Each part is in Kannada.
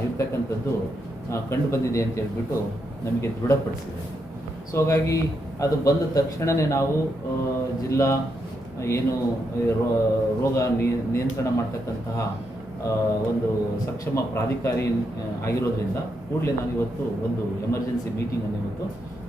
ಇರ್ತಕ್ಕಂಥದ್ದು ಕಂಡು ಬಂದಿದೆ ಅಂತ ಹೇಳ್ಬಿಟ್ಟು ನಮಗೆ ದೃಢಪಡಿಸಿದೆ. ಸೊ ಹಾಗಾಗಿ ಅದು ಬಂದ ತಕ್ಷಣವೇ ನಾವು ಜಿಲ್ಲಾ, ಏನು ರೋಗ ನಿಯ- ನಿಯಂತ್ರಣ ಮಾಡ್ತಕ್ಕಂತಹ ಒಂದು ಸಕ್ಷಮ ಪ್ರಾಧಿಕಾರಿ ಆಗಿರೋದ್ರಿಂದ ಕೂಡಲೇ ನಾನು ಇವತ್ತು ಒಂದು ಎಮರ್ಜೆನ್ಸಿ ಮೀಟಿಂಗನ್ನು ಇವತ್ತು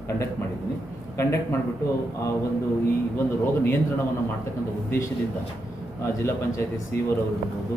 ಕಂಡಕ್ಟ್ ಮಾಡಿದ್ದೀನಿ. ಕಂಡಕ್ಟ್ ಮಾಡಿಬಿಟ್ಟು ಆ ಒಂದು ಈ ಒಂದು ರೋಗ ನಿಯಂತ್ರಣವನ್ನು ಮಾಡ್ತಕ್ಕಂಥ ಉದ್ದೇಶದಿಂದ ಜಿಲ್ಲಾ ಪಂಚಾಯತಿ ಸಿ ಇರ್ಬೋದು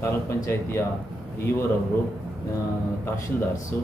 ತಾಲೂಕ್ ಪಂಚಾಯತಿಯ ಇಒರವರು ತಹಶೀಲ್ದಾರ್ಸು,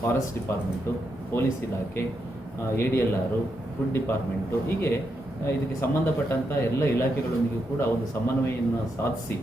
ಫಾರೆಸ್ಟ್ ಡಿಪಾರ್ಟ್ಮೆಂಟು, ಪೊಲೀಸ್ ಇಲಾಖೆ A D L R, food department, ಹೀಗೆ ಇದಕ್ಕೆ ಸಂಬಂಧಪಟ್ಟಂಥ ಎಲ್ಲ ಇಲಾಖೆಗಳೊಂದಿಗೆ ಕೂಡ ಒಂದು ಸಮನ್ವಯವನ್ನು ಸಾಧಿಸಿ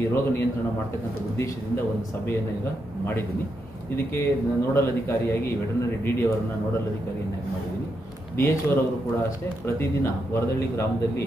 ಈ ರೋಗ ನಿಯಂತ್ರಣ ಮಾಡ್ತಕ್ಕಂಥ ಉದ್ದೇಶದಿಂದ ಒಂದು ಸಭೆಯನ್ನು ಈಗ ಮಾಡಿದ್ದೀನಿ. ಇದಕ್ಕೆ ನೋಡಲ್ ಅಧಿಕಾರಿಯಾಗಿ ವೆಟರ್ನರಿ ಡಿ ಡಿ ಅವರನ್ನು ನೋಡಲ್ ಅಧಿಕಾರಿಯನ್ನಾಗಿ ಮಾಡಿದ್ದೀನಿ. ಡಿ ಎಚ್ ಅವರವರು ಕೂಡ ಅಷ್ಟೇ ಪ್ರತಿದಿನ ವರದಳ್ಳಿ ಗ್ರಾಮದಲ್ಲಿ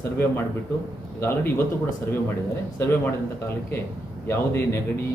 ಸರ್ವೆ ಮಾಡಿಬಿಟ್ಟು ಈಗ ಆಲ್ರೆಡಿ ಇವತ್ತು ಕೂಡ ಸರ್ವೆ ಮಾಡಿದ್ದಾರೆ. ಸರ್ವೆ ಮಾಡಿದಂಥ ಕಾಲಕ್ಕೆ ಯಾವುದೇ ನೆಗಡಿ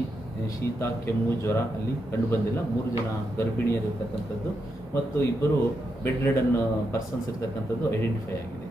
ಶೀತ, ಕೆಮ್ಮು, ಜ್ವರ ಅಲ್ಲಿ ಕಂಡು ಬಂದಿಲ್ಲ. ಮೂರು ಜನ ಗರ್ಭಿಣಿಯರು ಇರ್ತಕ್ಕಂಥದ್ದು ಮತ್ತು ಇಬ್ಬರು ಬೆಡ್ ರೆಡನ್ ಪರ್ಸನ್ಸ್ ಇರ್ತಕ್ಕಂಥದ್ದು ಐಡೆಂಟಿಫೈ ಆಗಿದೆ.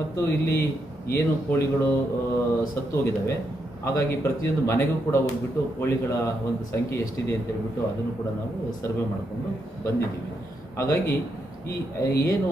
ಮತ್ತು ಇಲ್ಲಿ ಏನು ಕೋಳಿಗಳು ಸತ್ತು ಹೋಗಿದ್ದಾವೆ. ಹಾಗಾಗಿ ಪ್ರತಿಯೊಂದು ಮನೆಗೂ ಕೂಡ ಹೋಗ್ಬಿಟ್ಟು ಕೋಳಿಗಳ ಒಂದು ಸಂಖ್ಯೆ ಎಷ್ಟಿದೆ ಅಂತ ಹೇಳ್ಬಿಟ್ಟು ಅದನ್ನು ಕೂಡ ನಾವು ಸರ್ವೆ ಮಾಡಿಕೊಂಡು ಬಂದಿದ್ದೀವಿ. ಹಾಗಾಗಿ ಈ ಏನು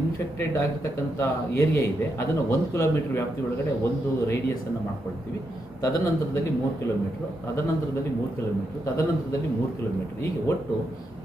ಇನ್ಫೆಕ್ಟೆಡ್ ಆಗಿರ್ತಕ್ಕಂಥ ಏರಿಯಾ ಇದೆ, ಅದನ್ನು ಒಂದು ಕಿಲೋಮೀಟರ್ ವ್ಯಾಪ್ತಿ ಒಳಗಡೆ ಒಂದು ರೇಡಿಯಸನ್ನು ಮಾಡ್ಕೊಳ್ತೀವಿ. ತದನಂತರದಲ್ಲಿ ಮೂರು ಕಿಲೋಮೀಟ್ರು ತದನಂತರದಲ್ಲಿ ಮೂರು ಕಿಲೋಮೀಟ್ರ್ ತದನಂತರದಲ್ಲಿ ಮೂರು ಕಿಲೋಮೀಟ್ರ್ ಹೀಗೆ ಒಟ್ಟು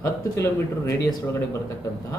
ಹತ್ತು ಕಿಲೋಮೀಟ್ರ್ ರೇಡಿಯಸ್ ಒಳಗಡೆ ಬರತಕ್ಕಂತಹ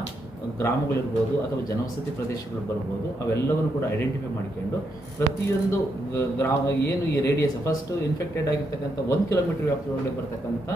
ಗ್ರಾಮಗಳಿರ್ಬೋದು ಅಥವಾ ಜನವಸತಿ ಪ್ರದೇಶಗಳು ಬರ್ಬೋದು, ಅವೆಲ್ಲವನ್ನು ಕೂಡ ಐಡೆಂಟಿಫೈ ಮಾಡಿಕೊಂಡು ಪ್ರತಿಯೊಂದು ಗ್ರಾಮ, ಏನು ಈ ರೇಡಿಯಸ್ ಫಸ್ಟು ಇನ್ಫೆಕ್ಟೆಡ್ ಆಗಿರ್ತಕ್ಕಂಥ ಒಂದು ಕಿಲೋಮೀಟ್ರ್ ವ್ಯಾಪ್ತಿ ಒಳಗಡೆ ಬರ್ತಕ್ಕಂಥ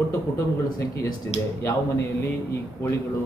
ಒಟ್ಟು ಕುಟುಂಬಗಳ ಸಂಖ್ಯೆ ಎಷ್ಟಿದೆ? ಯಾವ ಮನೆಯಲ್ಲಿ ಈ ಕೋಳಿಗಳು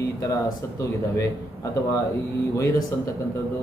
ಈ ಥರ ಸತ್ತೋಗಿದ್ದಾವೆ? ಅಥವಾ ಈ ವೈರಸ್ ಅಂತಕ್ಕಂಥದ್ದು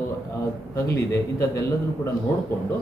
ತಗಲಿದೆ, ಇಂಥದ್ದೆಲ್ಲದನ್ನು ಕೂಡ ನೋಡಿಕೊಂಡು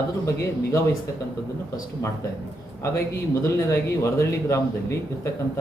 ಅದ್ರ ಬಗ್ಗೆ ನಿಗಾ ವಹಿಸ್ತಕ್ಕಂಥದ್ದನ್ನು ಫಸ್ಟ್ ಮಾಡ್ತಾ ಇದ್ವಿ. ಹಾಗಾಗಿ ಮೊದಲನೇದಾಗಿ ವರದಳ್ಳಿ ಗ್ರಾಮದಲ್ಲಿ ಇರ್ತಕ್ಕಂಥ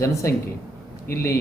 ಜನಸಂಖ್ಯೆ. ಇಲ್ಲಿ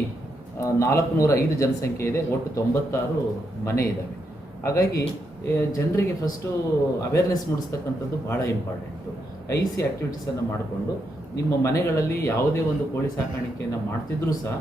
ನಾಲ್ಕುನೂರ ಐದು ಜನಸಂಖ್ಯೆ ಇದೆ, ಒಟ್ಟು ತೊಂಬತ್ತಾರು ಮನೆ ಇದ್ದಾವೆ. ಹಾಗಾಗಿ ಜನರಿಗೆ ಫಸ್ಟು ಅವೇರ್ನೆಸ್ ಮೂಡಿಸ್ತಕ್ಕಂಥದ್ದು ಭಾಳ ಇಂಪಾರ್ಟೆಂಟು ಐ ಸಿ ಆ್ಯಕ್ಟಿವಿಟೀಸನ್ನು ಮಾಡಿಕೊಂಡು ನಿಮ್ಮ ಮನೆಗಳಲ್ಲಿ ಯಾವುದೇ ಒಂದು ಕೋಳಿ ಸಾಕಾಣಿಕೆಯನ್ನು ಮಾಡ್ತಿದ್ರೂ ಸಹ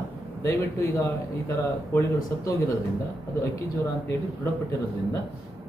ದಯವಿಟ್ಟು ಈಗ ಈ ಥರ ಕೋಳಿಗಳು ಸತ್ತೋಗಿರೋದ್ರಿಂದ, ಅದು ಅಕ್ಕಿ ಜ್ವರ ಅಂತೇಳಿ ದೃಢಪಟ್ಟಿರೋದ್ರಿಂದ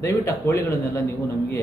ದಯವಿಟ್ಟು ಆ ಕೋಳಿಗಳನ್ನೆಲ್ಲ ನೀವು ನಮಗೆ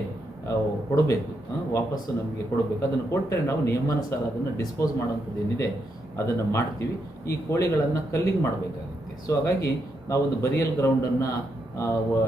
ಕೊಡಬೇಕು ವಾಪಸ್ಸು ನಮಗೆ ಕೊಡಬೇಕು. ಅದನ್ನು ಕೊಟ್ಟರೆ ನಾವು ನಿಯಮಾನುಸಾರ ಅದನ್ನು ಡಿಸ್ಪೋಸ್ ಮಾಡೋವಂಥದ್ದು ಏನಿದೆ, ಅದನ್ನು ಮಾಡ್ತೀವಿ. ಈ ಕೋಳಿಗಳನ್ನು ಕಲ್ಲಿಂಗ್ ಮಾಡಬೇಕಾಗುತ್ತೆ. ಸೊ ಹಾಗಾಗಿ ನಾವೊಂದು ಬರಿಯಲ್ ಗ್ರೌಂಡನ್ನು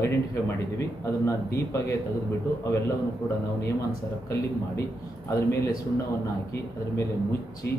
ಐಡೆಂಟಿಫೈ ಮಾಡಿದ್ದೀವಿ. ಅದನ್ನು ಡೀಪಾಗೆ ತೆಗೆದುಬಿಟ್ಟು ಅವೆಲ್ಲವನ್ನು ಕೂಡ ನಾವು ನಿಯಮಾನುಸಾರ ಕಲ್ಲಿಂಗ್ ಮಾಡಿ, ಅದ್ರ ಮೇಲೆ ಸುಣ್ಣವನ್ನು ಹಾಕಿ, ಅದ್ರ ಮೇಲೆ ಮುಚ್ಚಿ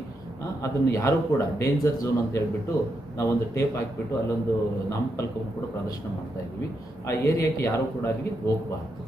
ಅದನ್ನು ಯಾರೂ ಕೂಡ ಡೇಂಜರ್ ಝೋನ್ ಅಂತ ಹೇಳಿಬಿಟ್ಟು ನಾವೊಂದು ಟೇಪ್ ಹಾಕಿಬಿಟ್ಟು ಅಲ್ಲೊಂದು ನಾಮಫಲಕವನ್ನು ಕೂಡ ಪ್ರದರ್ಶನ ಮಾಡ್ತಾ ಇದ್ದೀವಿ. ಆ ಏರಿಯಾಕ್ಕೆ ಯಾರೂ ಕೂಡ ಅಲ್ಲಿಗೆ ಹೋಗಬಾರ್ದು.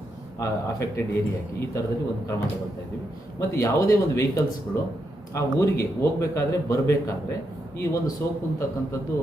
ಅಫೆಕ್ಟೆಡ್ ಏರಿಯಾಕ್ಕೆ ಈ ಥರದಲ್ಲಿ ಒಂದು ಕ್ರಮ ತಗೊಳ್ತಾ ಇದ್ದೀವಿ. ಮತ್ತು ಯಾವುದೇ ಒಂದು ವೆಹಿಕಲ್ಸ್ಗಳು ಆ ಊರಿಗೆ ಹೋಗಬೇಕಾದ್ರೆ, ಬರಬೇಕಾದ್ರೆ ಈ ಒಂದು ಸೋಪು ಅಂತಕ್ಕಂಥದ್ದು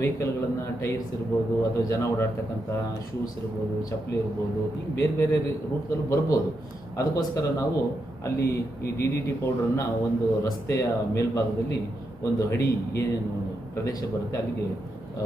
ವೆಹಿಕಲ್ಗಳನ್ನು ಟೈರ್ಸ್ ಇರ್ಬೋದು, ಅಥವಾ ಜನ ಓಡಾಡ್ತಕ್ಕಂಥ ಶೂಸ್ ಇರ್ಬೋದು, ಚಪ್ಪಲಿ ಇರ್ಬೋದು ಹಿಂಗೆ ಬೇರೆ ಬೇರೆ ರೂಪದಲ್ಲೂ ಬರ್ಬೋದು. ಅದಕ್ಕೋಸ್ಕರ ನಾವು ಅಲ್ಲಿ ಈ ಡಿ ಡಿ ಟಿ ಪೌಡ್ರನ್ನು ಒಂದು ರಸ್ತೆಯ ಮೇಲ್ಭಾಗದಲ್ಲಿ ಒಂದು ಅಡಿ ಏನೇನು ಪ್ರದೇಶ ಬರುತ್ತೆ ಅಲ್ಲಿಗೆ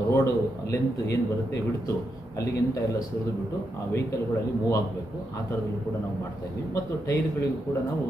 ರೋಡ್ ಲೆಂತ್ ಏನು ಬರುತ್ತೆ ಬಿಡ್ತು ಅಲ್ಲಿಗಿಂತ ಎಲ್ಲ ಸುರಿದು ಬಿಟ್ಟು ಆ ವೆಹಿಕಲ್ಗಳಲ್ಲಿ ಮೂವ್ ಆಗಬೇಕು. ಆ ಥರದಲ್ಲೂ ಕೂಡ ನಾವು ಮಾಡ್ತಾ ಇದ್ವಿ. ಮತ್ತು ಟೈರ್ಗಳಿಗೂ ಕೂಡ ನಾವು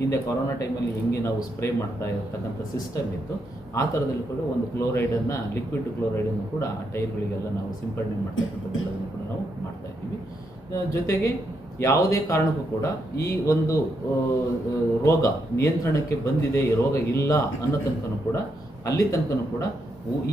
ಹಿಂದೆ ಕೊರೋನಾ ಟೈಮಲ್ಲಿ ಹೆಂಗೆ ನಾವು ಸ್ಪ್ರೇ ಮಾಡ್ತಾ ಇರತಕ್ಕಂಥ ಸಿಸ್ಟಮ್ ಇತ್ತು, ಆ ಥರದಲ್ಲಿ ಕೂಡ ಒಂದು ಕ್ಲೋರೈಡನ್ನು ಲಿಕ್ವಿಡ್ ಕ್ಲೋರೈಡನ್ನು ಕೂಡ ಆ ಟೈರ್ಗಳಿಗೆಲ್ಲ ನಾವು ಸಿಂಪಡಣೆ ಮಾಡ್ತಕ್ಕಂಥದ್ದೆಲ್ಲದನ್ನು ಕೂಡ ನಾವು ಮಾಡ್ತಾ ಇದ್ದೀವಿ. ಜೊತೆಗೆ ಯಾವುದೇ ಕಾರಣಕ್ಕೂ ಕೂಡ ಈ ಒಂದು ರೋಗ ನಿಯಂತ್ರಣಕ್ಕೆ ಬಂದಿದೆ, ಈ ರೋಗ ಇಲ್ಲ ಅನ್ನೋ ತನಕನೂ ಕೂಡ, ಅಲ್ಲಿ ತನಕನೂ ಕೂಡ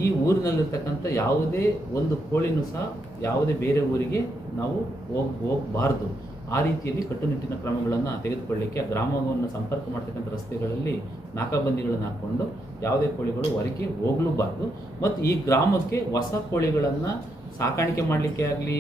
ಈ ಊರಿನಲ್ಲಿರ್ತಕ್ಕಂಥ ಯಾವುದೇ ಒಂದು ಕೋಳಿನೂ ಸಹ ಯಾವುದೇ ಬೇರೆ ಊರಿಗೆ ನಾವು ಹೋಗ್, ಹೋಗಬಾರ್ದು. ಆ ರೀತಿಯಲ್ಲಿ ಕಟ್ಟುನಿಟ್ಟಿನ ಕ್ರಮಗಳನ್ನು ತೆಗೆದುಕೊಳ್ಳಿಕ್ಕೆ ಆ ಗ್ರಾಮವನ್ನು ಸಂಪರ್ಕ ಮಾಡ್ತಕ್ಕಂಥ ರಸ್ತೆಗಳಲ್ಲಿ ನಾಕಾಬಂದಿಗಳನ್ನು ಹಾಕ್ಕೊಂಡು ಯಾವುದೇ ಕೋಳಿಗಳು ಹೊರಗೆ ಹೋಗಲೂಬಾರ್ದು. ಮತ್ತು ಈ ಗ್ರಾಮಕ್ಕೆ ಹೊಸ ಕೋಳಿಗಳನ್ನು ಸಾಕಾಣಿಕೆ ಮಾಡಲಿಕ್ಕೆ ಆಗಲಿ,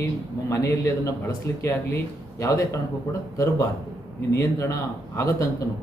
ಮನೆಯಲ್ಲಿ ಅದನ್ನು ಬಳಸಲಿಕ್ಕೆ ಆಗಲಿ ಯಾವುದೇ ಕಾರಣಕ್ಕೂ ಕೂಡ ತರಬಾರ್ದು. ಈ ನಿಯಂತ್ರಣ ಆಗೋ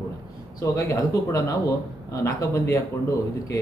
ಕೂಡ. ಸೊ ಹಾಗಾಗಿ ಅದಕ್ಕೂ ಕೂಡ ನಾವು ನಾಕಾಬಂದಿ ಹಾಕ್ಕೊಂಡು ಇದಕ್ಕೆ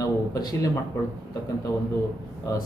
ನಾವು ಪರಿಶೀಲನೆ ಮಾಡ್ಕೊಳ್ತಕ್ಕಂಥ ಒಂದು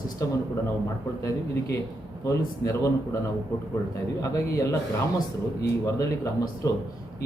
ಸಿಸ್ಟಮನ್ನು ಕೂಡ ನಾವು ಮಾಡ್ಕೊಳ್ತಾ ಇದ್ದೀವಿ. ಇದಕ್ಕೆ ಪೊಲೀಸ್ ನೆರವನ್ನು ಕೂಡ ನಾವು ಕೊಟ್ಟುಕೊಳ್ತಾ ಇದ್ದೀವಿ. ಹಾಗಾಗಿ ಎಲ್ಲ ಗ್ರಾಮಸ್ಥರು, ಈ ವರದಳ್ಳಿ ಗ್ರಾಮಸ್ಥರು,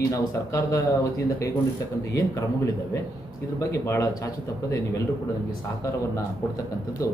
ಈ ನಾವು ಸರ್ಕಾರದ ವತಿಯಿಂದ ಕೈಗೊಂಡಿರ್ತಕ್ಕಂಥ ಏನು ಕ್ರಮಗಳಿದ್ದಾವೆ, ಇದ್ರ ಬಗ್ಗೆ ಭಾಳ ಚಾಚು ತಪ್ಪದೆ ನೀವೆಲ್ಲರೂ ಕೂಡ ನಮಗೆ ಸಹಕಾರವನ್ನು ಕೊಡ್ತಕ್ಕಂಥದ್ದು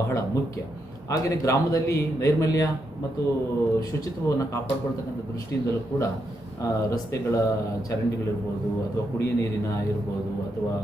ಬಹಳ ಮುಖ್ಯ. ಹಾಗೆಯೇ ಗ್ರಾಮದಲ್ಲಿ ನೈರ್ಮಲ್ಯ ಮತ್ತು ಶುಚಿತ್ವವನ್ನು ಕಾಪಾಡ್ಕೊಳ್ತಕ್ಕಂಥ ದೃಷ್ಟಿಯಿಂದಲೂ ಕೂಡ ರಸ್ತೆಗಳ ಚರಂಡಿಗಳಿರ್ಬೋದು, ಅಥವಾ ಕುಡಿಯ ನೀರಿನ ಇರ್ಬೋದು, ಅಥವಾ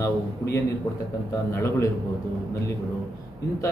ನಾವು ಕುಡಿಯ ನೀರು ಕೊಡ್ತಕ್ಕಂಥ ನಳಗಳಿರ್ಬೋದು, ನಲ್ಲಿಗಳು, ಇಂಥ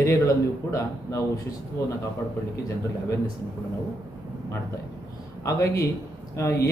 ಏರಿಯಾಗಳಲ್ಲಿಯೂ ಕೂಡ ನಾವು ಶುಚಿತ್ವವನ್ನು ಕಾಪಾಡಿಕೊಳ್ಳಿಕ್ಕೆ ಜನರಲ್ಲಿ ಅವೇರ್ನೆಸ್ಸನ್ನು ಕೂಡ ನಾವು ಮಾಡ್ತಾ ಇದ್ದೀವಿ. ಹಾಗಾಗಿ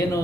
ಏನು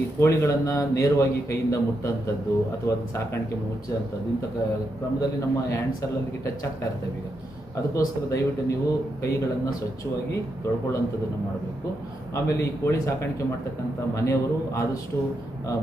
ಈ ಕೋಳಿಗಳನ್ನು ನೇರವಾಗಿ ಕೈಯಿಂದ ಮುಟ್ಟಂಥದ್ದು ಅಥವಾ ಅದನ್ನ ಸಾಕಾಣಿಕೆ ಮುಚ್ಚುವಂಥದ್ದು ಇಂಥ ಕ್ರಮದಲ್ಲಿ ನಮ್ಮ ಅಲ್ಲಿಗೆ ಟಚ್ ಆಗ್ತಾ ಇರ್ತವೆ ಈಗ. ಅದಕ್ಕೋಸ್ಕರ ದಯವಿಟ್ಟು ನೀವು ಕೈಗಳನ್ನು ಸ್ವಚ್ಛವಾಗಿ ತೊಳ್ಕೊಳ್ಳೋಂಥದ್ದನ್ನು ಮಾಡಬೇಕು. ಆಮೇಲೆ ಈ ಕೋಳಿ ಸಾಕಾಣಿಕೆ ಮಾಡ್ತಕ್ಕಂಥ ಮನೆಯವರು ಆದಷ್ಟು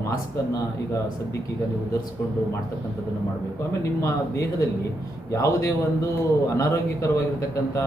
ಮಾಸ್ಕನ್ನು ಈಗ ಸದ್ಯಕ್ಕೆ ಈಗ ನೀವು ಧರಿಸ್ಕೊಂಡು ಮಾಡ್ತಕ್ಕಂಥದ್ದನ್ನು ಮಾಡಬೇಕು. ಆಮೇಲೆ ನಿಮ್ಮ ದೇಹದಲ್ಲಿ ಯಾವುದೇ ಒಂದು ಅನಾರೋಗ್ಯಕರವಾಗಿರ್ತಕ್ಕಂಥ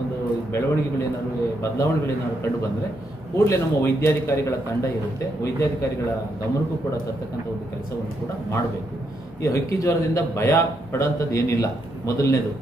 ಒಂದು ಬೆಳವಣಿಗೆಗಳೇನಾದ್ರು, ಬದಲಾವಣೆಗಳೇನಾದ್ರು ಕಂಡು ಬಂದರೆ ಕೂಡಲೇ ನಮ್ಮ ವೈದ್ಯಾಧಿಕಾರಿಗಳ ತಂಡ ಇರುತ್ತೆ. ವೈದ್ಯಾಧಿಕಾರಿಗಳ ಗಮನಕ್ಕೂ ಕೂಡ ತರ್ತಕ್ಕಂಥ ಒಂದು ಕೆಲಸವನ್ನು ಕೂಡ ಮಾಡಬೇಕು. ಈ ಹಕ್ಕಿ ಜ್ವರದಿಂದ ಭಯ ಪಡೋಂಥದ್ದು ಏನಿಲ್ಲ. ಮೊದಲನೇದು.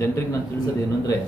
ಜನರಿಗೆ ನಾನು ತಿಳಿಸೋದು ಏನು ಅಂದರೆ,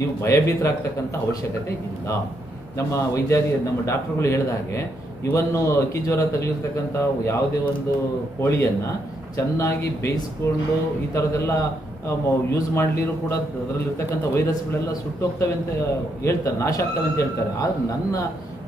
ನೀವು ಭಯಭೀತರಾಗ್ತಕ್ಕಂಥ ಅವಶ್ಯಕತೆ ಇಲ್ಲ. ನಮ್ಮ ವೈದ್ಯಾಧಿ, ನಮ್ಮ ಡಾಕ್ಟರ್ಗಳು ಹೇಳಿದ ಹಾಗೆ, ಇವನ್ನು ಹಕ್ಕಿ ಜ್ವರ ತಗಲಿರ್ತಕ್ಕಂಥ ಯಾವುದೇ ಒಂದು ಕೋಳಿಯನ್ನು ಚೆನ್ನಾಗಿ ಬೇಯಿಸ್ಕೊಂಡು ಈ ಥರದ್ದೆಲ್ಲ ಯೂಸ್ ಮಾಡಲಿರೂ ಕೂಡ ಅದರಲ್ಲಿರ್ತಕ್ಕಂಥ ವೈರಸ್ಗಳೆಲ್ಲ ಸುಟ್ಟೋಗ್ತವೆ ಅಂತ ಹೇಳ್ತಾರೆ, ನಾಶ ಆಗ್ತವೆ ಅಂತ ಹೇಳ್ತಾರೆ. ಆದ್ರೆ ನನ್ನ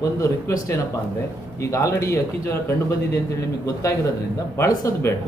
ಒಂದು ರಿಕ್ವೆಸ್ಟ್ ಏನಪ್ಪ ಅಂದರೆ, ಈಗ ಆಲ್ರೆಡಿ ಅಕ್ಕಿ ಜ್ವರ ಕಂಡು ಬಂದಿದೆ ಅಂತೇಳಿ ನಿಮಗೆ ಗೊತ್ತಾಗಿರೋದ್ರಿಂದ ಬಳಸೋದು ಬೇಡ.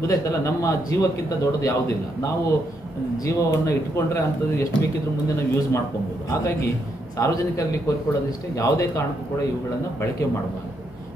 ಗೊತ್ತಾಯ್ತಲ್ಲ, ನಮ್ಮ ಜೀವಕ್ಕಿಂತ ದೊಡ್ಡದು ಯಾವುದಿಲ್ಲ. ನಾವು ಜೀವವನ್ನು ಇಟ್ಕೊಂಡ್ರೆ ಅಂಥದ್ದು ಎಷ್ಟು ಬೇಕಿದ್ರೂ ಮುಂದೆ ನಾವು ಯೂಸ್ ಮಾಡ್ಕೊಬೋದು. ಹಾಗಾಗಿ ಸಾರ್ವಜನಿಕರಲ್ಲಿ ಕೋರಿಕೊಳ್ಳೋದಿಷ್ಟೇ, ಯಾವುದೇ ಕಾರಣಕ್ಕೂ ಕೂಡ ಇವುಗಳನ್ನು ಬಳಕೆ ಮಾಡಬಾರ್ದು.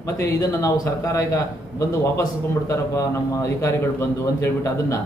ಮತ್ತು ಇದನ್ನು ನಾವು ಸರ್ಕಾರ ಈಗ ಬಂದು ವಾಪಸ್ ಇಸ್ಕೊಂಡ್ಬಿಡ್ತಾರಪ್ಪ, ನಮ್ಮ ಅಧಿಕಾರಿಗಳು ಬಂದು ಅಂತ ಹೇಳ್ಬಿಟ್ಟು ಅದನ್ನು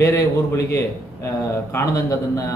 ಬೇರೆ ಊರುಗಳಿಗೆ ಕಾಣದಂಗೆ ಅದನ್ನು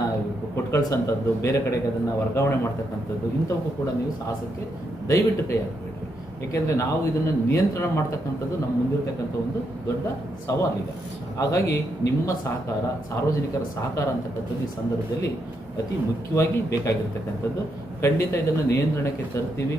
ಕೊಟ್ಟು ಕಳ್ಸೋಂಥದ್ದು ಬೇರೆ ಕಡೆಗೆ ಅದನ್ನು ವರ್ಗಾವಣೆ ಮಾಡ್ತಕ್ಕಂಥದ್ದು ಇಂಥವಕ್ಕೂ ಕೂಡ ನೀವು ಸಾಹಸಕ್ಕೆ ದಯವಿಟ್ಟು ಕೈ ಏಕೆಂದರೆ ನಾವು ಇದನ್ನು ನಿಯಂತ್ರಣ ಮಾಡ್ತಕ್ಕಂಥದ್ದು ನಮ್ಮ ಮುಂದಿರ್ತಕ್ಕಂಥ ಒಂದು ದೊಡ್ಡ ಸವಾಲಿದೆ ಹಾಗಾಗಿ ನಿಮ್ಮ ಸಹಕಾರ, ಸಾರ್ವಜನಿಕರ ಸಹಕಾರ ಅಂತಕ್ಕಂಥದ್ದು ಈ ಸಂದರ್ಭದಲ್ಲಿ ಅತಿ ಮುಖ್ಯವಾಗಿ ಬೇಕಾಗಿರ್ತಕ್ಕಂಥದ್ದು. ಖಂಡಿತ ಇದನ್ನು ನಿಯಂತ್ರಣಕ್ಕೆ ತರ್ತೀವಿ?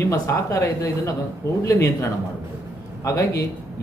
ನಿಮ್ಮ ಸಹಕಾರ ಇದ್ದರೆ ಇದನ್ನು ಕೂಡಲೇ ನಿಯಂತ್ರಣ ಮಾಡ್ಬೋದು ಹಾಗಾಗಿ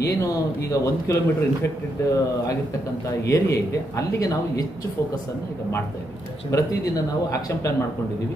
ಏನು ಈಗ ಒಂದು ಕಿಲೋಮೀಟರ್ ಇನ್ಫೆಕ್ಟೆಡ್ ಆಗಿರ್ತಕ್ಕಂಥ ಏರಿಯಾ ಇದೆ ಅಲ್ಲಿಗೆ ನಾವು ಹೆಚ್ಚು ಫೋಕಸನ್ನು ಈಗ ಮಾಡ್ತಾ ಇದ್ದೀವಿ. ಪ್ರತಿದಿನ ನಾವು ಆಕ್ಷನ್ ಪ್ಲ್ಯಾನ್ ಮಾಡ್ಕೊಂಡಿದ್ದೀವಿ.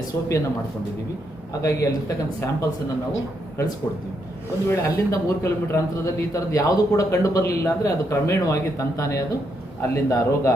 ಎಸ್ ಒ ಪಿಯನ್ನು ಮಾಡ್ಕೊಂಡಿದ್ದೀವಿ. ಹಾಗಾಗಿ ಅಲ್ಲಿರ್ತಕ್ಕಂಥ ಸ್ಯಾಂಪಲ್ಸನ್ನು ನಾವು ಕಳಿಸ್ಕೊಡ್ತೀವಿ. ಒಂದು ವೇಳೆ ಅಲ್ಲಿಂದ ಮೂರು ಕಿಲೋಮೀಟರ್ ಅಂತರದಲ್ಲಿ ಈ ಥರದ್ದು ಯಾವುದು ಕೂಡ ಕಂಡು ಬರಲಿಲ್ಲ ಅಂದರೆ ಅದು ಕ್ರಮೇಣವಾಗಿ ತಂತಾನೇ ಅದು ಅಲ್ಲಿಂದ ಆ ರೋಗ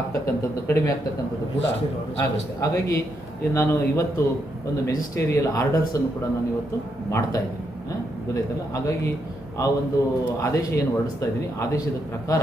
ಆಗ್ತಕ್ಕಂಥದ್ದು ಕಡಿಮೆ ಆಗ್ತಕ್ಕಂಥದ್ದು ಕೂಡ ಆಗುತ್ತೆ. ಹಾಗಾಗಿ ನಾನು ಇವತ್ತು ಒಂದು ಮೆಜಿಸ್ಟೇರಿಯಲ್ ಆರ್ಡರ್ಸನ್ನು ಕೂಡ ನಾನು ಇವತ್ತು ಮಾಡ್ತಾ ಇದ್ದೀನಿ. ಗೊತ್ತಾಯ್ತಲ್ಲ ಹಾಗಾಗಿ ಆ ಒಂದು ಆದೇಶ ಏನು ಹೊರಡಿಸ್ತಾ ಇದ್ದೀನಿ. ಆದೇಶದ ಪ್ರಕಾರ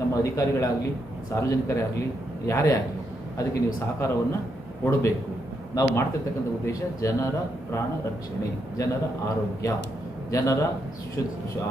ನಮ್ಮ ಅಧಿಕಾರಿಗಳಾಗಲಿ, ಸಾರ್ವಜನಿಕರೇ ಆಗಲಿ, ಯಾರೇ ಆಗಲಿ ಅದಕ್ಕೆ ನೀವು ಸಹಕಾರವನ್ನು ಕೊಡಬೇಕು. ನಾವು ಮಾಡ್ತಿರ್ತಕ್ಕಂಥ ಉದ್ದೇಶ ಜನರ ಪ್ರಾಣ ರಕ್ಷಣೆ, ಜನರ ಆರೋಗ್ಯ ಜನರ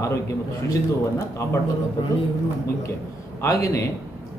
ಆರೋಗ್ಯ ಮತ್ತು ಶುಚಿತ್ವವನ್ನು ಕಾಪಾಡ್ತಕ್ಕಂಥದ್ದು ಮುಖ್ಯ. ಹಾಗೆಯೇ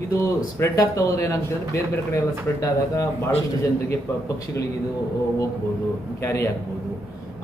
ಇದು ಸ್ಪ್ರೆಡ್ ಆಗ್ತಾ ಹೋದ್ರೆ ಏನಾಗುತ್ತೆ ಅಂದರೆ ಬೇರೆ ಬೇರೆ ಕಡೆ ಎಲ್ಲ ಸ್ಪ್ರೆಡ್ ಆದಾಗ ಭಾಳಷ್ಟು ಜನರಿಗೆ ಪಕ್ಷಿಗಳಿಗೆ ಇದು ಹೋಗ್ಬೋದು ಕ್ಯಾರಿ ಆಗ್ಬೋದು.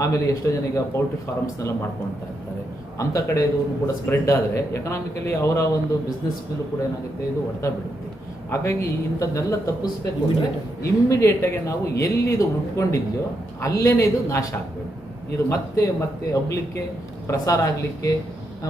ಆಮೇಲೆ ಎಷ್ಟೋ ಜನ ಈಗ ಪೌಲ್ಟ್ರಿ ಫಾರ್ಮ್ಸ್ನೆಲ್ಲ ಮಾಡ್ಕೊಳ್ತಾ ಇರ್ತಾರೆ. ಅಂಥ ಕಡೆ ಇದು ಕೂಡ ಸ್ಪ್ರೆಡ್ ಆದರೆ ಎಕನಾಮಿಕಲಿ ಅವರ ಒಂದು ಬಿಸ್ನೆಸ್ ಮೇಲೂ ಕೂಡ ಏನಾಗುತ್ತೆ? ಇದು ಹೊಡೆತ ಬಿಡುತ್ತೆ. ಹಾಗಾಗಿ ಇಂಥದ್ದೆಲ್ಲ ತಪ್ಪಿಸ್ಬೇಕು ಅಂದರೆ ಇಮ್ಮಿಡಿಯೇಟಾಗಿ ನಾವು ಎಲ್ಲಿ ಇದು ಉಟ್ಕೊಂಡಿದೆಯೋ ಅಲ್ಲೇ ಇದು ನಾಶ ಆಗಬೇಕು. ಇದು ಮತ್ತೆ ಮತ್ತೆ ಹಬ್ಲಿಕ್ಕೆ ಪ್ರಸಾರ ಆಗಲಿಕ್ಕೆ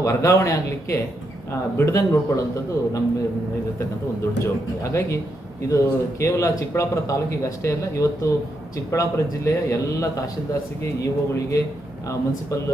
ವರ್ಗಾವಣೆ ಆಗಲಿಕ್ಕೆ ಬಿಡ್ದಂಗೆ ನೋಡ್ಕೊಳ್ಳೋಂಥದ್ದು ನಮ್ಮ ಇರತಕ್ಕಂಥ ಒಂದು ದೊಡ್ಡ ಜವಾಬ್ದಾರಿ. ಹಾಗಾಗಿ ಇದು ಕೇವಲ ಚಿಕ್ಕಬಳ್ಳಾಪುರ ತಾಲೂಕಿಗೆ ಅಷ್ಟೇ ಅಲ್ಲ ಇವತ್ತು ಚಿಕ್ಕಬಳ್ಳಾಪುರ ಜಿಲ್ಲೆಯ ಎಲ್ಲ ತಹಶೀಲ್ದಾರ್ಸಿಗೆ ಇ ಒಗಳಿಗೆ ಮುನ್ಸಿಪಲ್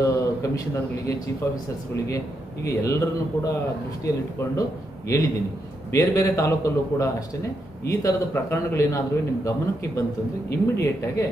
ಕಮಿಷನರ್ಗಳಿಗೆ, ಚೀಫ್ ಆಫೀಸರ್ಸ್ಗಳಿಗೆ ಹೀಗೆ ಎಲ್ಲರನ್ನು ಕೂಡ ದೃಷ್ಟಿಯಲ್ಲಿಟ್ಟುಕೊಂಡು ಹೇಳಿದ್ದೀನಿ. ಬೇರೆ ಬೇರೆ ತಾಲೂಕಲ್ಲೂ ಕೂಡ ಅಷ್ಟೇ ಈ ಥರದ ಪ್ರಕರಣಗಳೇನಾದರೂ ನಿಮ್ಮ ಗಮನಕ್ಕೆ ಬಂತು ಅಂದರೆ ಇಮ್ಮಿಡಿಯೇಟಾಗೆ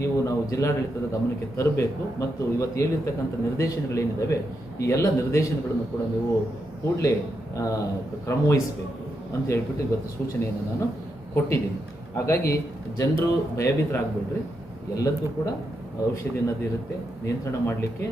ನೀವು ನಾವು ಜಿಲ್ಲಾಡಳಿತದ ಗಮನಕ್ಕೆ ತರಬೇಕು ಮತ್ತು ಇವತ್ತು ಹೇಳಿರ್ತಕ್ಕಂಥ ನಿರ್ದೇಶನಗಳೇನಿದ್ದಾವೆ ಈ ಎಲ್ಲ ನಿರ್ದೇಶನಗಳನ್ನು ಕೂಡ ನೀವು ಕೂಡಲೇ ಕ್ರಮವಹಿಸಬೇಕು ಅಂತ ಹೇಳ್ಬಿಟ್ಟು ಇವತ್ತು ಸೂಚನೆಯನ್ನು ನಾನು ಕೊಟ್ಟಿದ್ದೀನಿ. ಹಾಗಾಗಿ ಜನರು ಭಯಭೀತರಾಗಬೇಡ್ರಿ ಎಲ್ಲದಕ್ಕೂ ಕೂಡ ಔಷಧಿ ಅನ್ನೋದು ಇರುತ್ತೆ, ನಿಯಂತ್ರಣ ಮಾಡಲಿಕ್ಕೆ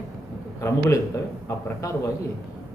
ಕ್ರಮಗಳಿರ್ತವೆ ಆ ಪ್ರಕಾರವಾಗಿ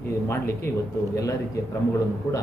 ಈ ಮಾಡಲಿಕ್ಕೆ ಇವತ್ತು ಎಲ್ಲ ರೀತಿಯ ಕ್ರಮಗಳನ್ನು ಕೂಡ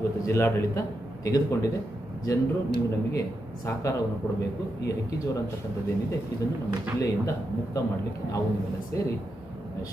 ಇವತ್ತು ಜಿಲ್ಲಾಡಳಿತ ತೆಗೆದುಕೊಂಡಿದೆ. ಜನರು, ನೀವು ನಮಗೆ ಸಹಕಾರವನ್ನು ಕೊಡಬೇಕು. ಈ ಅಕ್ಕಿ ಜ್ವರ ಅಂತಕ್ಕಂಥದ್ದು ಏನಿದೆ, ಇದನ್ನು ನಮ್ಮ ಜಿಲ್ಲೆಯಿಂದ ಮುಕ್ತ ಮಾಡಲಿಕ್ಕೆ ನಾವು ನಿಮ್ಮೆಲ್ಲ ಸೇರಿ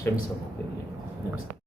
ಶ್ರಮಿಸಬೇಕು ನಮಸ್ಕಾರ